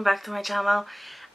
welcome back to my channel.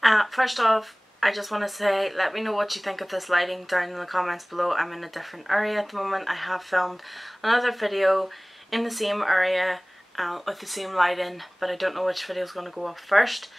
Uh, first off, I just want to say, let me know what you think of this lighting down in the comments below. I'm in a different area at the moment. I have filmed another video in the same area uh, with the same lighting, but I don't know which video is going to go up first.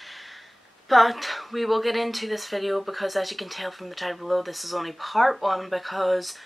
But we will get into this video because as you can tell from the title below, this is only part one because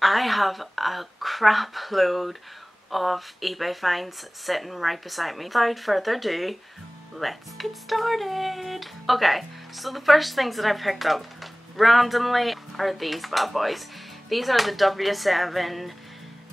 I have a crap load of eBay finds sitting right beside me. Without further ado, let's get started. Okay, so the first things that I picked up randomly are these bad boys. These are the W7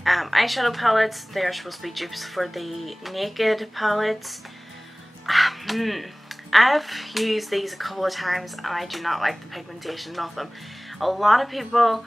um, eyeshadow palettes. They are supposed to be dupes for the Naked palettes. Hmm. I've used these a couple of times and I do not like the pigmentation of them. A lot of people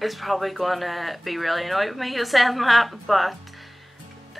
is probably going to be really annoyed with me saying that, but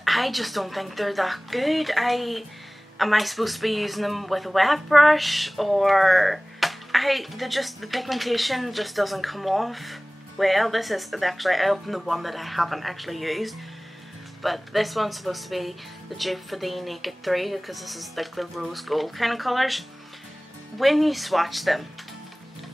I just don't think they're that good. I am I supposed to be using them with a wet brush or I the just the pigmentation just doesn't come off well. This is actually I opened the one that I haven't actually used. But this one's supposed to be the dupe for the Naked 3 because this is like the rose gold kind of colours. When you swatch them,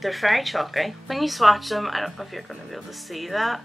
they're very chalky. When you swatch them, I don't know if you're going to be able to see that,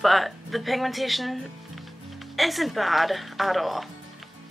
but the pigmentation isn't bad at all.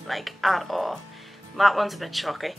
Like, at all. That one's a bit chalky.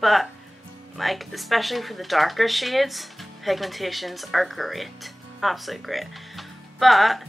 But, like, especially for the darker shades, pigmentations are great. Absolutely great. But,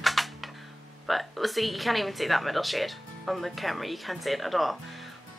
but, let's see, you can't even see that middle shade on the camera. You can't see it at all.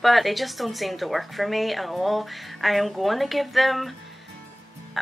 But they just don't seem to work for me at all. I am going to give them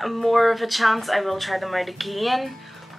more of a chance. I will try them out again.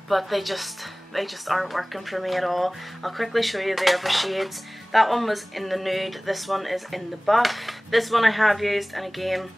But they just they just aren't working for me at all. I'll quickly show you the other shades. That one was in the nude, this one is in the buff. This one I have used and again,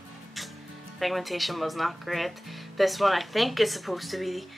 pigmentation was not great. This one I think is supposed to be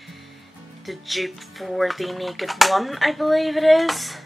the dupe for the Naked One, I believe it is.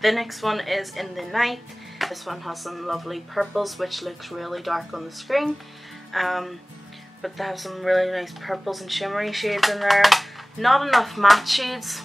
The next one is in the night. This one has some lovely purples which looks really dark on the screen. Um, but they have some really nice purples and shimmery shades in there. Not enough matte shades,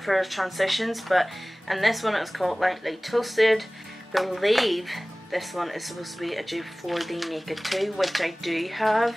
for transitions but and this one is called Lightly Toasted. I believe this one is supposed to be a dupe for the Naked 2 which I do have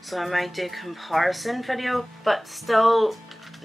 so I might do a comparison video but still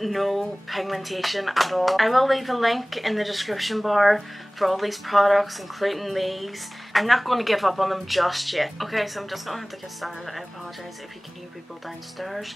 no pigmentation at all. I will leave a link in the description bar for all these products including these. I'm not going to give up on them just yet. Okay so I'm just going to have to get started. I apologise if you can hear people downstairs.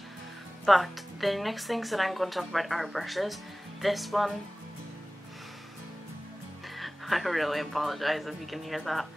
But the next things that I'm going to talk about are brushes. This one, I really apologize if you can hear that.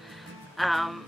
Um,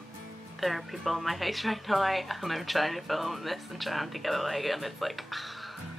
there are people in my house right now and I'm trying to film this and trying to get like and it's like,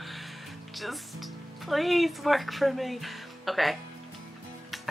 just please work for me. Okay,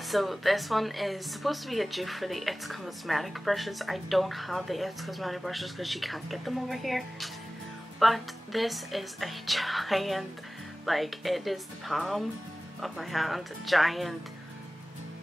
so this one is supposed to be a dupe for the It's Cosmetic brushes. I don't have the It's Cosmetic brushes because you can't get them over here. But this is a giant, like it is the palm of my hand giant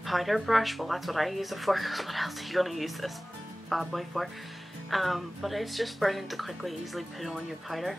powder brush. Well, that's what I use it for because what else are you going to use this bad boy for? Um, but it's just brilliant to quickly, easily put on your powder.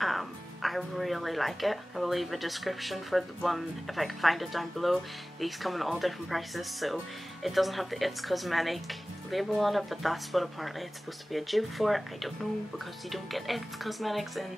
Um, I really like it. I will leave a description for the one if I can find it down below. These come in all different prices so it doesn't have the It's Cosmetic label on it but that's what apparently it's supposed to be a dupe for. I don't know because you don't get It's Cosmetics in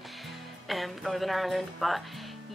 um, Northern Ireland but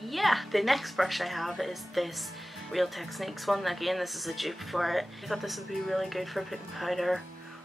yeah, the next brush I have is this Real Techniques one. Again, this is a dupe for it. I thought this would be really good for putting powder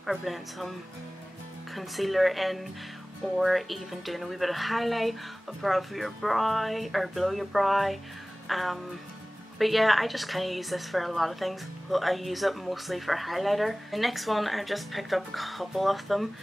or blend some concealer in or even doing a wee bit of highlight above your brow or below your brow. Um, but yeah, I just kind of use this for a lot of things. Well, I use it mostly for highlighter. The next one, I just picked up a couple of them.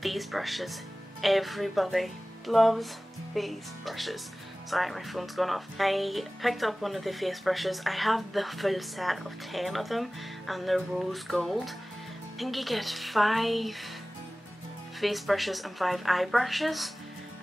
These brushes. Everybody loves these brushes. Sorry, my phone's gone off. I picked up one of the face brushes. I have the full set of 10 of them and they're rose gold. I think you get five face brushes and five eye brushes.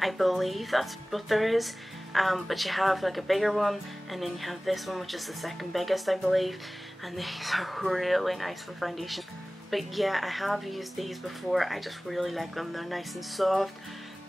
I believe that's what there is. Um, but you have like a bigger one and then you have this one which is the second biggest I believe and these are really nice for foundation. But yeah, I have used these before. I just really like them. They're nice and soft.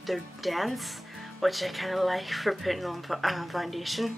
They're dense which I kind of like for putting on uh, foundation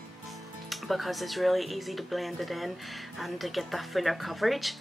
because it's really easy to blend it in and to get that fuller coverage.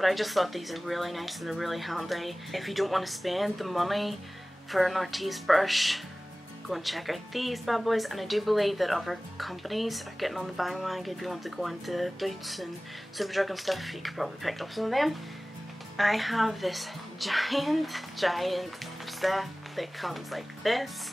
But I just thought these are really nice and they're really handy. If you don't want to spend the money for an artiste brush, go and check out these bad boys and I do believe that other companies are getting on the bandwagon if you want to go into Boots and Superdrug and stuff you could probably pick up some of them. I have this giant giant set that comes like this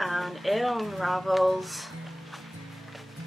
and it unravels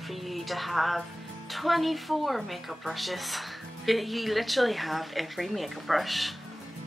for you to have 24 makeup brushes. You literally have every makeup brush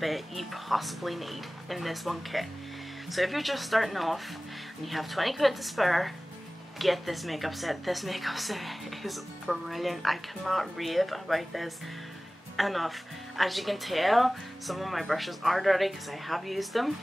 that you possibly need in this one kit. So if you're just starting off and you have 20 quid to spare, get this makeup set. This makeup set is brilliant. I cannot rave about this enough. As you can tell, some of my brushes are dirty because I have used them.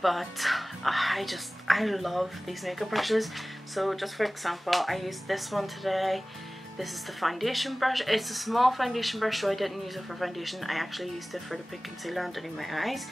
But I just, I love these makeup brushes. So just for example, I used this one today. This is the foundation brush. It's a small foundation brush so I didn't use it for foundation. I actually used it for the big concealer underneath my eyes.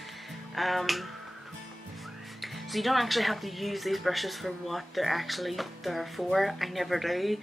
Um, so you don't actually have to use these brushes for what they're actually there for. I never do.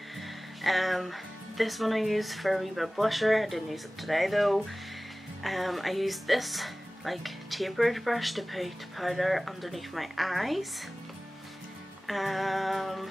Um, this one I used for a wee bit of blusher. I didn't use it today though. Um, I used this like tapered brush to put powder underneath my eyes. Um,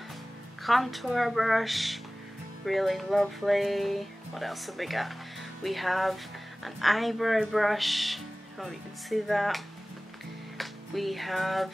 contour brush really lovely. What else have we got? We have an eyebrow brush. Oh, you can see that. We have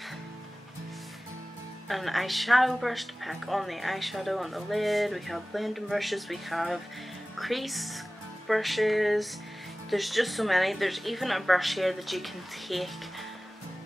an eyeshadow brush to pack on the eyeshadow on the lid. We have blending brushes. We have crease brushes. There's just so many. There's even a brush here that you can take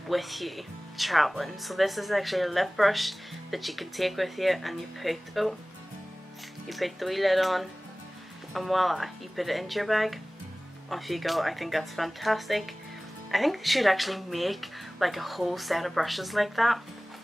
with you traveling. So this is actually a lip brush that you can take with you and you put, oh, you put the wee lid on and voila, you put it into your bag. Off you go. I think that's fantastic. I think they should actually make like a whole set of brushes like that.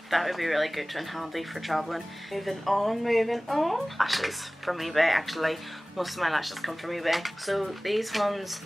That would be really good and handy for travelling. Moving on, moving on. Lashes from eBay actually. Most of my lashes come from eBay. So these ones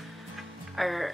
are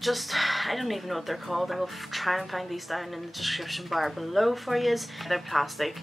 just, I don't even know what they're called. I will try and find these down in the description bar below for you. They're plastic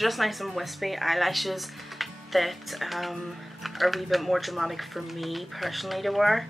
just nice and wispy eyelashes that um, are a wee bit more dramatic for me personally to wear.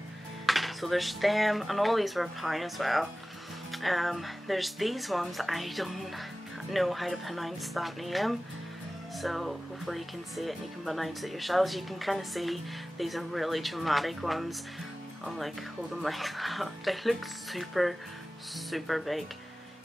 So there's them and all these were a pound as well. Um, there's these ones, I don't know how to pronounce that name. So hopefully you can see it and you can pronounce it yourselves. You can kind of see these are really dramatic ones. I'll like hold them like that. They look super, super big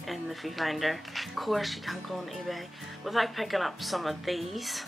in the viewfinder. Of course you can't go on eBay without picking up some of these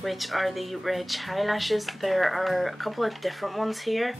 which are the red eyelashes. There are a couple of different ones here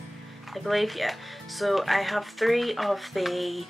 I believe, yeah. So I have three of the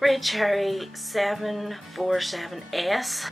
Red Cherry 747S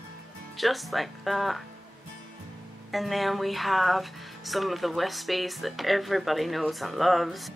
just like that. And then we have some of the Wispies that everybody knows and loves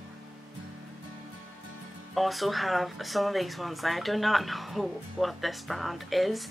also have some of these ones. I do not know what this brand is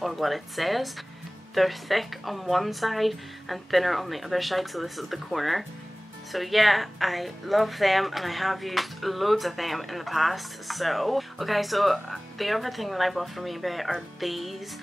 or what it says. They're thick on one side and thinner on the other side so this is the corner. So yeah, I love them and I have used loads of them in the past. So, okay, so the other thing that I bought from eBay are these.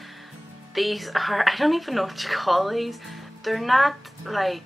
These are, I don't even know what to call these. They're not like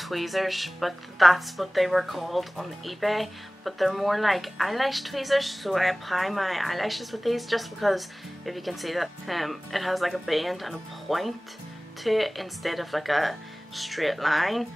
tweezers but that's what they were called on eBay. But they're more like eyelash tweezers so I apply my eyelashes with these just because if you can see that um, it has like a bend and a point to it instead of like a straight line.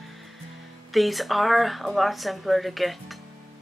These are a lot simpler to get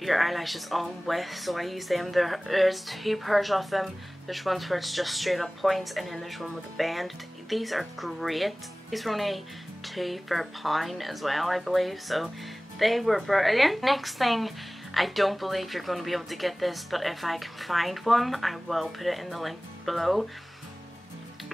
your eyelashes on with so I use them. There is two pairs of them. There's ones where it's just straight up points and then there's one with a bend these are great. These were only two for a pound as well I believe so they were brilliant. Next thing I don't believe you're going to be able to get this but if I can find one I will put it in the link below.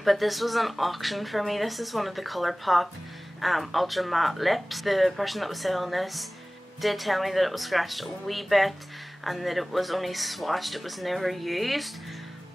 But this was an auction for me. This is one of the Colourpop um, Ultra Matte Lips. The person that was selling this did tell me that it was scratched a wee bit and that it was only swatched it was never used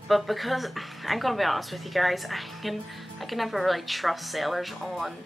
but because I'm gonna be honest with you guys I can I can never really trust sellers on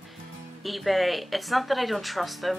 eBay. It's not that I don't trust them.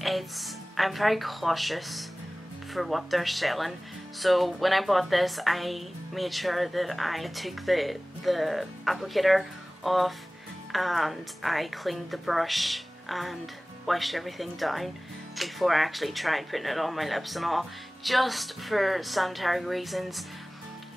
It's I'm very cautious for what they're selling. So when I bought this I made sure that I took the the applicator off and I cleaned the brush and washed everything down before I actually tried putting it on my lips and all just for sanitary reasons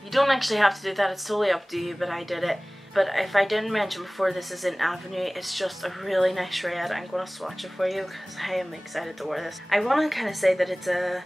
you don't actually have to do that it's totally up to you but I did it. But if I didn't mention before this is an Avenue it's just a really nice red I'm going to swatch it for you because I am excited to wear this. I want to kind of say that it's a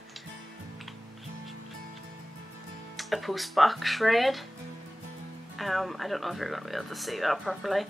a post box red. Um, I don't know if you're going to be able to see that properly.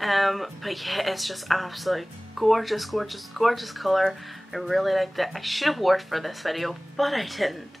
Um, but yeah it's just absolutely gorgeous gorgeous gorgeous colour I really liked it. I should have wore it for this video but I didn't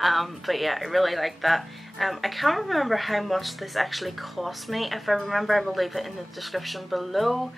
um, but yeah I really like that. Um, I can't remember how much this actually cost me. If I remember I will leave it in the description below.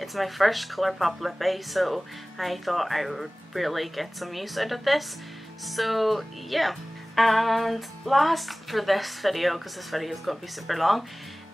It's my first Colourpop lippy so I thought I would really get some use out of this. So yeah. And last for this video because this video is going to be super long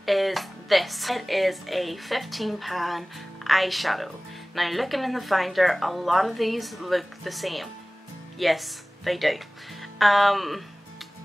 is this. It is a 15 pan eyeshadow. Now looking in the finder a lot of these look the same. Yes they do um,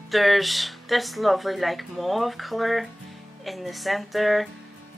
there's this lovely like mauve colour in the centre.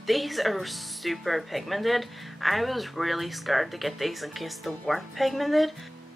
These are super pigmented. I was really scared to get these in case they weren't pigmented.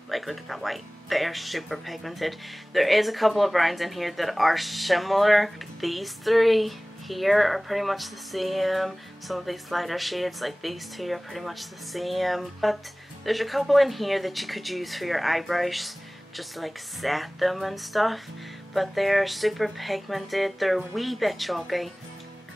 Like look at that white. They are super pigmented. There is a couple of browns in here that are similar. These three here are pretty much the same. Some of these lighter shades like these two are pretty much the same. But there's a couple in here that you could use for your eyebrows just like set them and stuff but they're super pigmented. They're wee bit chalky.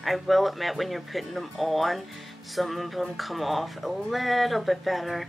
I will admit when you're putting them on some of them come off a little bit better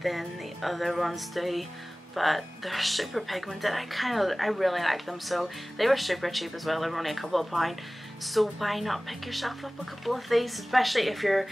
than the other ones do but they're super pigmented. I kind of I really like them so they were super cheap as well. They were only a couple of pound. So why not pick yourself up a couple of these especially if you're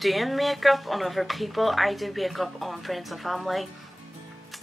doing makeup on other people? I do makeup on friends and family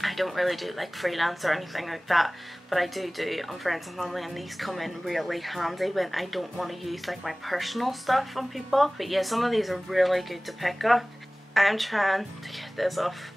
I don't really do like freelance or anything like that but I do do on friends and family and these come in really handy when I don't want to use like my personal stuff on people. But yeah some of these are really good to pick up. I'm trying to get this off.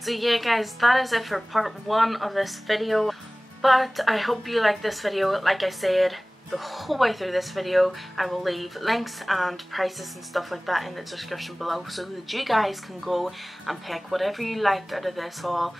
So yeah guys that is it for part one of this video but I hope you like this video. Like I said the whole way through this video. I will leave links and prices and stuff like that in the description below so that you guys can go and pick whatever you liked out of this haul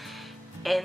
in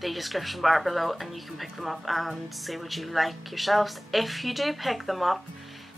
the description bar below and you can pick them up and see what you like yourselves. If you do pick them up,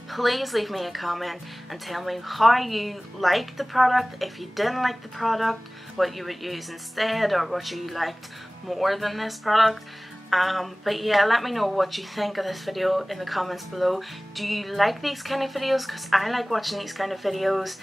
please leave me a comment and tell me how you liked the product, if you didn't like the product, what you would use instead or what you liked more than this product um, but yeah let me know what you think of this video in the comments below. Do you like these kind of videos? Because I like watching these kind of videos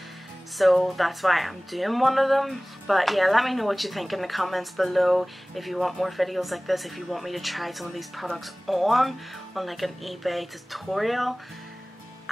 so that's why I'm doing one of them. But yeah let me know what you think in the comments below. If you want more videos like this if you want me to try some of these products on on like an eBay tutorial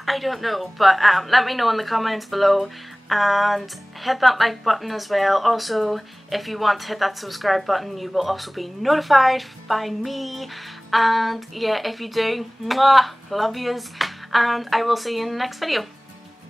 I don't know. But um, let me know in the comments below and hit that like button as well. Also if you want to hit that subscribe button you will also be notified by me. And yeah if you do mwah, love yous. And I will see you in the next video.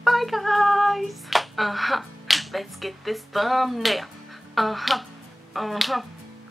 Bye guys. Uh-huh. Let's get this thumbnail. Uh-huh. Uh-huh.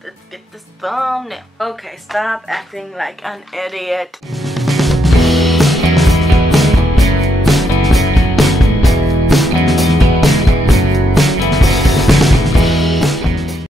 Let's get this thumbnail. Okay stop acting like an idiot